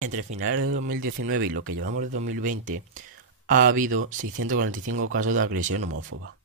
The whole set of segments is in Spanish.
Entre finales de 2019 y lo que llevamos de 2020, ha habido 645 casos de agresión homófoba.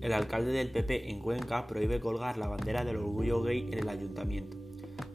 El alcalde del PP en Cuenca prohíbe colgar la bandera del orgullo gay en el ayuntamiento.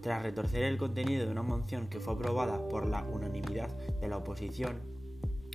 Tras retorcer el contenido de una moción que fue aprobada por la unanimidad de la oposición,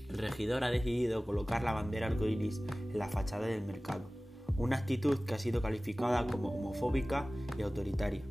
el regidor ha decidido colocar la bandera arcoíris en la fachada del mercado una actitud que ha sido calificada como homofóbica y autoritaria.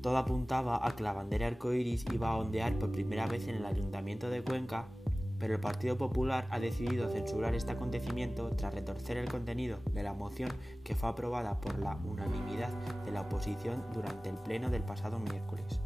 Todo apuntaba a que la bandera arcoíris iba a ondear por primera vez en el Ayuntamiento de Cuenca, pero el Partido Popular ha decidido censurar este acontecimiento tras retorcer el contenido de la moción que fue aprobada por la unanimidad de la oposición durante el pleno del pasado miércoles.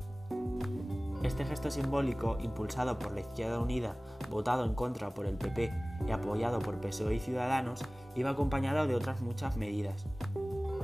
Este gesto simbólico, impulsado por la Izquierda Unida, votado en contra por el PP y apoyado por PSOE y Ciudadanos, iba acompañado de otras muchas medidas,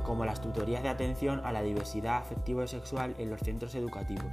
como las tutorías de atención a la diversidad afectivo y sexual en los centros educativos,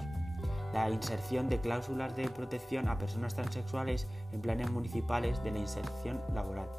la inserción de cláusulas de protección a personas transexuales en planes municipales de la inserción laboral,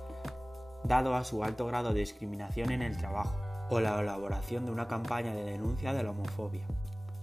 dado a su alto grado de discriminación en el trabajo, o la elaboración de una campaña de denuncia de la homofobia.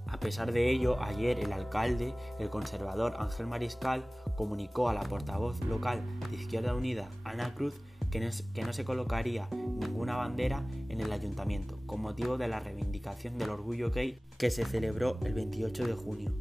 A pesar de ello, ayer el alcalde, el conservador Ángel Mariscal, comunicó a la portavoz local de Izquierda Unida, Ana Cruz, que no, se colocaría ninguna bandera en el ayuntamiento, con motivo de la reivindicación del orgullo gay que se celebró el 28 de junio.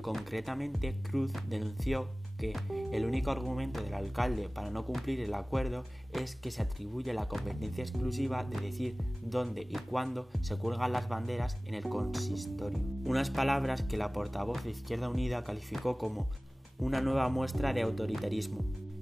Concretamente, Cruz denunció que el único argumento del alcalde para no cumplir el acuerdo es que se atribuye la competencia exclusiva de decir dónde y cuándo se cuelgan las banderas en el consistorio. Unas palabras que la portavoz de Izquierda Unida calificó como una nueva muestra de autoritarismo.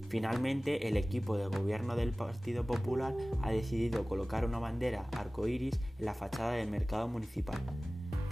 Finalmente, el equipo de gobierno del Partido Popular ha decidido colocar una bandera arcoíris en la fachada del mercado municipal.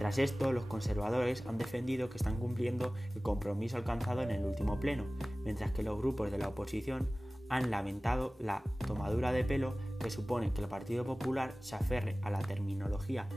Tras esto, los conservadores han defendido que están cumpliendo el compromiso alcanzado en el último pleno, mientras que los grupos de la oposición han lamentado la tomadura de pelo que supone que el Partido Popular se aferre a la terminología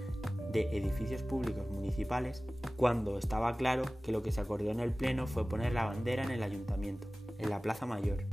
de edificios públicos municipales cuando estaba claro que lo que se acordó en el Pleno fue poner la bandera en el ayuntamiento, en la Plaza Mayor.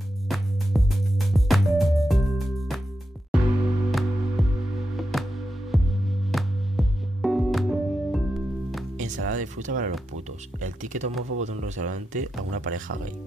De fruta para los putos. El ticket homófobo de un restaurante a una pareja gay.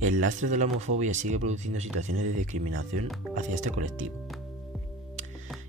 El lastre de la homofobia sigue produciendo situaciones de discriminación hacia este colectivo.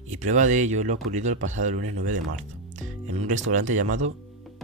Y prueba de ello es lo ocurrido el pasado lunes 9 de marzo, en un restaurante llamado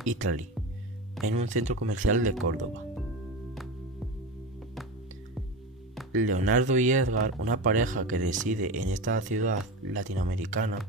Italy, en un centro comercial de Córdoba. Leonardo y Edgar, una pareja que reside en esta ciudad latinoamericana,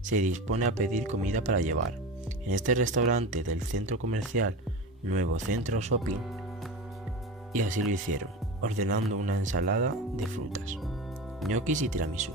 se dispone a pedir comida para llevar. En este restaurante del centro comercial Nuevo Centro Shopping, y así lo hicieron, ordenando una ensalada de frutas, ñoquis y tiramisú.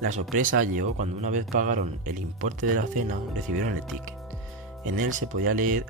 La sorpresa llegó cuando una vez pagaron el importe de la cena, recibieron el ticket. En él se podía leer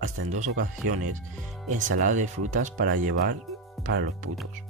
hasta en dos ocasiones ensalada de frutas para llevar para los putos,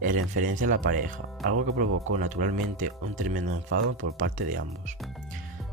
en referencia a la pareja, algo que provocó naturalmente un tremendo enfado por parte de ambos.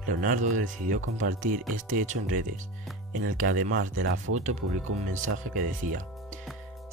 Leonardo decidió compartir este hecho en redes, en el que además de la foto publicó un mensaje que decía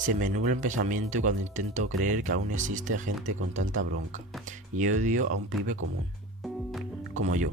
se me nubla el pensamiento cuando intento creer que aún existe gente con tanta bronca y odio a un pibe común, como yo,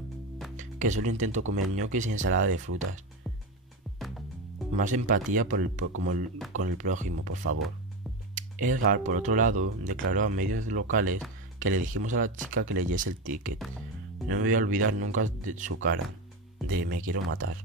que solo intento comer ñoques y ensalada de frutas. Más empatía con el prójimo, por favor. Edgar, por otro lado, declaró a medios locales que le dijimos a la chica que leyese el ticket no me voy a olvidar nunca de su cara, de me quiero matar.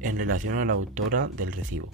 En relación a la autora del recibo.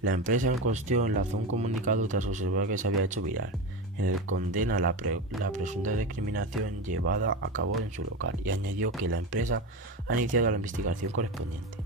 La empresa en cuestión lanzó un comunicado tras observar que se había hecho viral, en el condena la, la, presunta discriminación llevada a cabo en su local y añadió que la empresa ha iniciado la investigación correspondiente.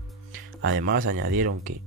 Además, añadieron que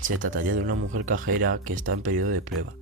se trataría de una mujer cajera que está en periodo de prueba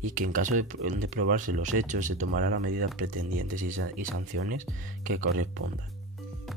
y que en caso de, probarse los hechos se tomarán las medidas pretendientes y, sanciones que correspondan.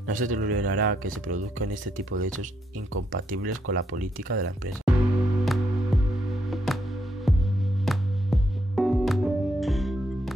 No se tolerará que se produzcan este tipo de hechos incompatibles con la política de la empresa.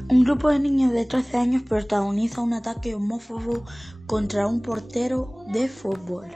Un grupo de niños de 13 años protagoniza un ataque homófobo contra un portero de fútbol.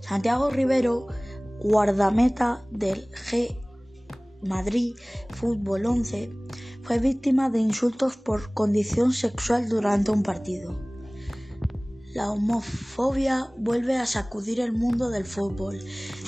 Santiago Rivero, guardameta del G Madrid Fútbol 11 fue víctima de insultos por condición sexual durante un partido. La homofobia vuelve a sacudir el mundo del fútbol.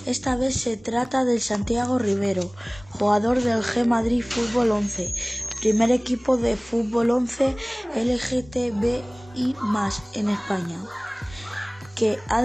Esta vez se trata del Santiago Rivero, jugador del G Madrid Fútbol 11, primer equipo de fútbol 11 LGTBI en España, que ha,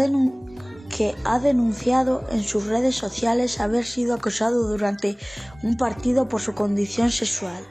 que ha denunciado en sus redes sociales haber sido acosado durante un partido por su condición sexual.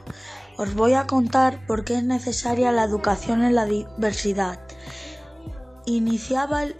Os voy a contar por qué es necesaria la educación en la diversidad iniciaba el,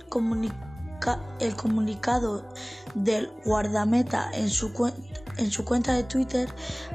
comunicado del guardameta en su, en su cuenta de Twitter,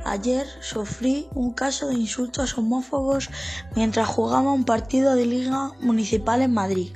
ayer sufrí un caso de insultos homófobos mientras jugaba un partido de liga municipal en Madrid.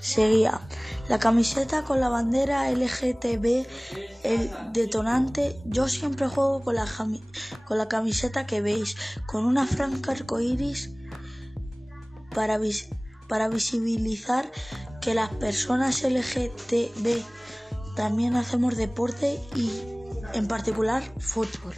Seguía la camiseta con la bandera LGTB, el detonante. Yo siempre juego con la, con la camiseta que veis, con una franca arcoiris para, para visibilizar que las personas LGTB también hacemos deporte y en particular fútbol.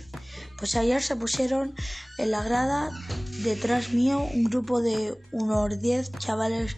Pues ayer se pusieron en la grada detrás mío un grupo de unos 10 chavales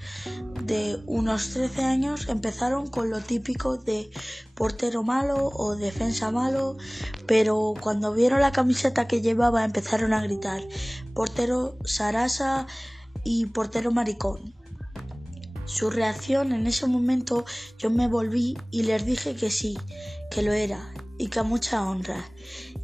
de unos 13 años. Empezaron con lo típico de portero malo o defensa malo, pero cuando vieron la camiseta que llevaba empezaron a gritar portero Sarasa y portero maricón. Su reacción en ese momento yo me volví y les dije que sí, que lo era y que a mucha honra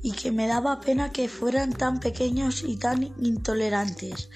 y que me daba pena que fueran tan pequeños y tan intolerantes.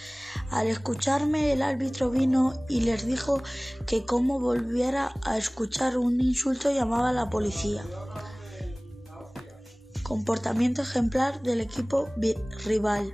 Al escucharme el árbitro vino y les dijo que como volviera a escuchar un insulto llamaba a la policía. Comportamiento ejemplar del equipo rival.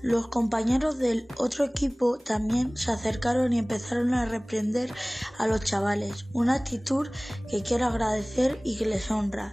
Los compañeros del otro equipo también se acercaron y empezaron a reprender a los chavales, una actitud que quiero agradecer y que les honra.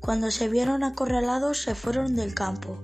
Cuando se vieron acorralados se fueron del campo,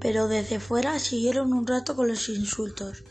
pero desde fuera siguieron un rato con los insultos.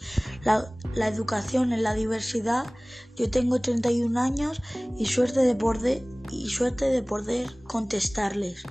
La, educación en la diversidad, yo tengo 31 años y suerte de y suerte de poder contestarles,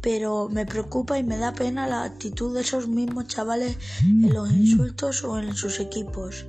pero me preocupa y me da pena la actitud de esos mismos chavales en los insultos o en sus equipos,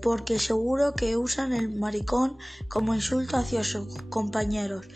porque seguro que usan el maricón como insulto hacia sus compañeros,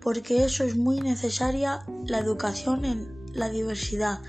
porque eso es muy necesaria la educación en la diversidad,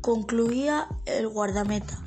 concluía el guardameta.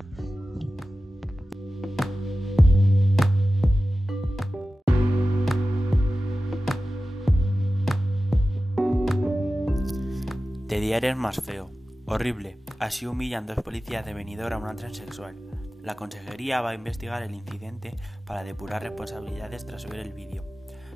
De día eres más feo. Horrible. Así humillan dos policías de venidor a una transexual. La consejería va a investigar el incidente para depurar responsabilidades tras ver el vídeo.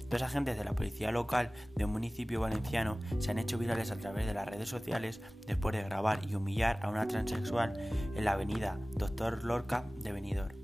Dos agentes de la policía local de un municipio valenciano se han hecho virales a través de las redes sociales después de grabar y humillar a una transexual en la avenida Doctor Lorca de Benidorm.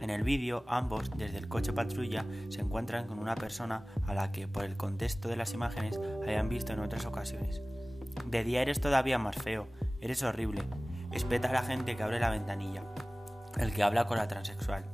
En el vídeo, ambos, desde el coche patrulla, se encuentran con una persona a la que, por el contexto de las imágenes, hayan visto en otras ocasiones. De día eres todavía más feo, eres horrible. Espeta a la gente que abre la ventanilla, el que habla con la transexual.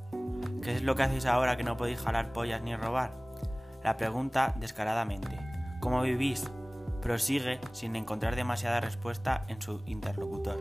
¿Qué es lo que hacéis ahora que no podéis jalar pollas ni robar? La pregunta descaradamente. ¿Cómo vivís? Prosigue sin encontrar demasiada respuesta en su interlocutor.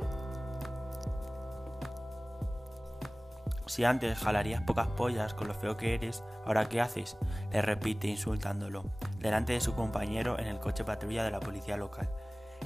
Si antes jalarías pocas pollas con lo feo que eres, ¿ahora qué haces? Le repite insultándolo, delante de su compañero en el coche patrulla de la policía local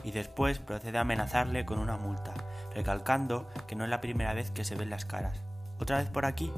y después procede a amenazarle con una multa, recalcando que no es la primera vez que se ven las caras. ¿Otra vez por aquí?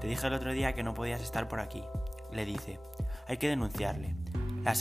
Te dije el otro día que no podías estar por aquí. Le dice. Hay que denunciarle. La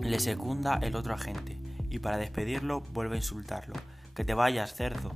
Le secunda el otro agente y para despedirlo vuelve a insultarlo. Que te vayas, cerdo.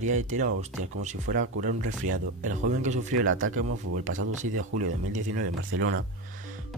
María de tira hostia, como si fuera a curar un resfriado. El joven que sufrió el ataque homófobo el pasado 6 de julio de 2019 en Barcelona,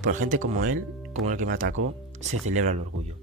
por gente como él, como el que me atacó, se celebra el orgullo.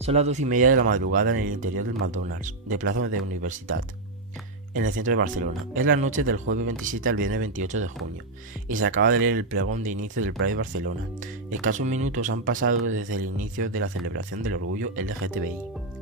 Son las 12 y media de la madrugada en el interior del McDonald's, de Plaza de Universitat, en el centro de Barcelona. Es la noche del jueves 27 al viernes 28 de junio, y se acaba de leer el pregón de inicio del Pride de Barcelona. Escasos minutos han pasado desde el inicio de la celebración del orgullo LGTBI.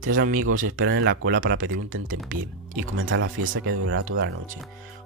Tres amigos esperan en la cola para pedir un tentempié y comenzar la fiesta que durará toda la noche.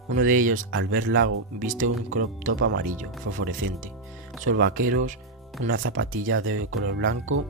Uno de ellos, al ver Lago, viste un crop top amarillo, fosforescente, sus vaqueros, una zapatilla de color blanco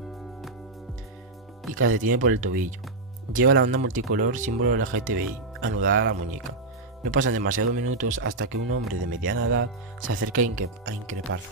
y calcetines por el tobillo. Lleva la onda multicolor símbolo de la GTBI, anudada a la muñeca. No pasan demasiados minutos hasta que un hombre de mediana edad se acerca a increparla.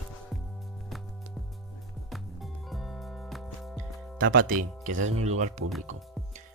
Tápate, que estás en un lugar público.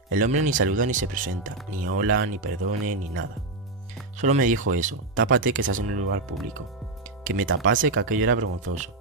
El hombre ni saluda ni se presenta, ni hola, ni perdone, ni nada. Solo me dijo eso, tápate que estás en un lugar público. Que me tapase que aquello era vergonzoso.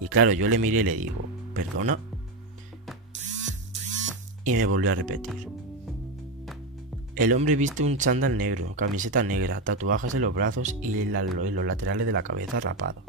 Y claro, yo le miré y le digo, ¿perdona? Y me volvió a repetir. El hombre viste un chándal negro, camiseta negra, tatuajes en los brazos y en, los laterales de la cabeza rapado.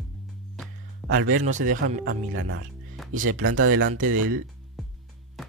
Al ver no se deja amilanar y se planta delante de él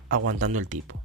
aguantando el tipo.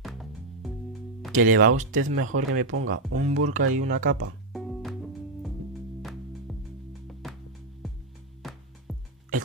¿Que le va a usted mejor que me ponga un burka y una capa?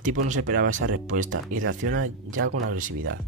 Tipo no se esperaba esa respuesta y reacciona ya con agresividad.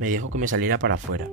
Me dijo que me saliera para afuera,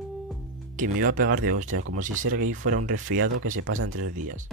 que me iba a pegar de hostias, como si ser gay fuera un resfriado que se pasa en tres días.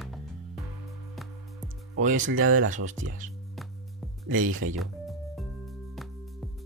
Hoy es el día de las hostias, le dije yo.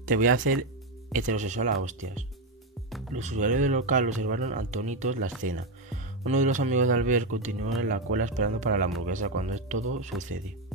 Te voy a hacer heterosexual a hostias. Los usuarios del local observaron antonitos la escena. Uno de los amigos de Albert continuó en la cola esperando para la hamburguesa cuando todo sucede.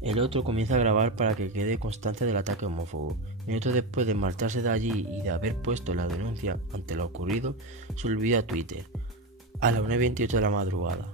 El otro comienza a grabar para que quede constancia del ataque homófobo. Minutos después de marcharse de allí y de haber puesto la denuncia ante lo ocurrido, se olvida a Twitter a las 1.28 de la madrugada.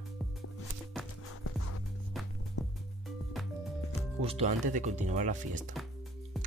Justo antes de continuar la fiesta.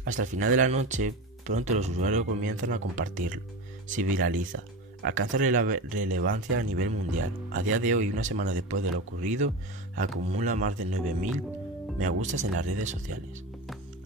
Hasta el final de la noche, pronto los usuarios comienzan a compartirlo. Se viraliza. Alcanza relevancia a nivel mundial. A día de hoy, una semana después de lo ocurrido, acumula más de 9.000 me gustas en las redes sociales.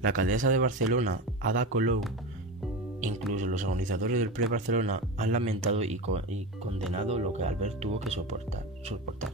La alcaldesa de Barcelona, Ada Colau, incluso los organizadores del pre-Barcelona han lamentado y, condenado lo que Albert tuvo que soportar, soportar.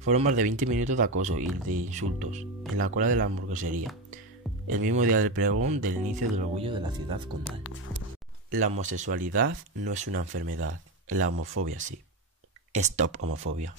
Fueron más de 20 minutos de acoso y de insultos en la cola de la hamburguesería, el mismo día del pregón del inicio del orgullo de la ciudad condal. La homosexualidad no es una enfermedad, la homofobia sí. Stop homofobia.